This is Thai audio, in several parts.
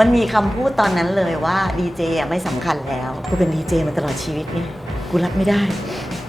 มันมีคำพูดตอนนั้นเลยว่าดีเจอะไม่สำคัญแล้วกูเป็นดีเจมาตลอดชีวิตไงกูรับไม่ได้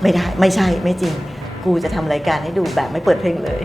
ไม่ได้ไม่ใช่ไม่จริง กูจะทำรายการให้ดูแบบไม่เปิดเพลงเลย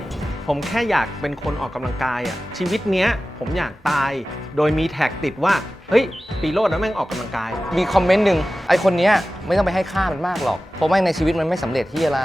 ผมแค่อยากเป็นคนออกกำลังกายอะชีวิตเนี้ยผมอยากตาย โดยมีแท็กติดว่า เฮ้ย ปีโรดแล้วแม่งออกกำลังกาย มีคอมเมนต์หนึ่งไอคนเนี้ยไม่ต้องไปให้ค่ามันมากหรอก เพราะไม่งในชีวิตมันไม่สำเร็จที่อะไร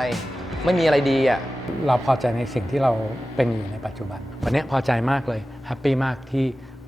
ไม่มีอะไรดีอะ เราพอใจในสิ่งที่เราเป็นอยู่ในปัจจุบัน วันนี้พอใจมากเลยแฮปปี้มากที่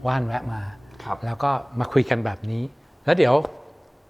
ว่านแวะมาครับ แล้วก็มาคุยกันแบบนี้ แล้วเดี๋ยว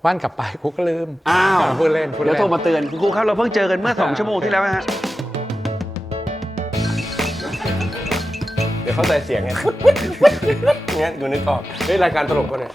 ว่านกลับไปกูก็ลืมอ้าวพูดเล่นพูดเดี๋เล่ยวนโทรมาเตือนคุณครูครับเราเพิ่งเจอกันเมื่อ 2 ชั่วโมงที่แล้วนะฮะเดี๋ยวเข้าใจเสียงไงเงี้ยดูนึกออกเฮ้ยรายการตลกปะเนี่ย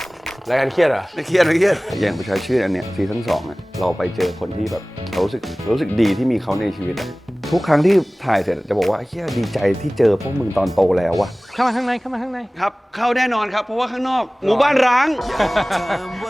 รายการเครียดเหรอไม่เครียดไม่เครียดอย่างประชาชื่นอันเนี้ยซีซั่นสองอะเราไปเจอคนที่แบบเรารู้สึกรู้สึกดีที่มีเขาในชีวิตอะ ทุกครั้งที่ถ่ายเสร็จจะบอกว่าเฮียดีใจที่เจอพวกมึงตอนโตแล้วอะเข้ามาข้างในเข้ามาข้างใน ครับ เข้าแน่นอนครับ เพราะว่าข้างนอก หมู่บ้านร้าง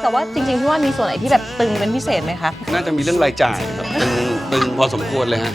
แต่ว่าจริงๆพี่ว่ามีส่วนไหนที่แบบตึงเป็นพิเศษไหมคะ น่าจะมีเรื่องรายจ่ายครับตึงตึงพอสมควรเลยฮะ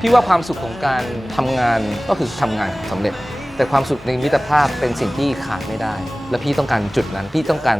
พี่ว่าความสุขของการทำงานก็คือทำงานสำเร็จ แต่ความสุขในมิตรภาพเป็นสิ่งที่ขาดไม่ได้ และพี่ต้องการจุดนั้น พี่ต้องการ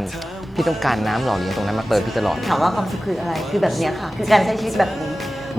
พี่ต้องการน้ำหล่อเลี้ยงตรงนั้นมาเติมพี่ตลอด ถามว่าความสุขคืออะไร คือแบบเนี้ยค่ะ คือการใช้ชีวิตแบบนี้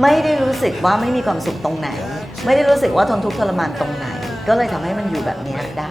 ไม่ได้รู้สึกว่าไม่มีความสุขตรงไหน ไม่ได้รู้สึกว่าทนทุกข์ทรมานตรงไหน ก็เลยทำให้มันอยู่แบบนี้ได้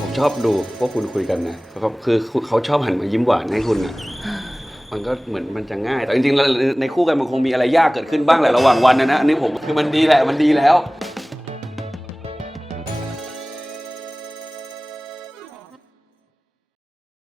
ผมชอบดูพวกคุณคุยกันนะคือเขาชอบหันมายิ้มหวานให้คุณนะมันก็เหมือนมันจะง่าย แต่จริงๆในคู่กันมันคงมีอะไรยากเกิดขึ้นบ้างแหละระหว่างวันนะนะอันนี้ผมคือมันดีแหละมันดีแล้ว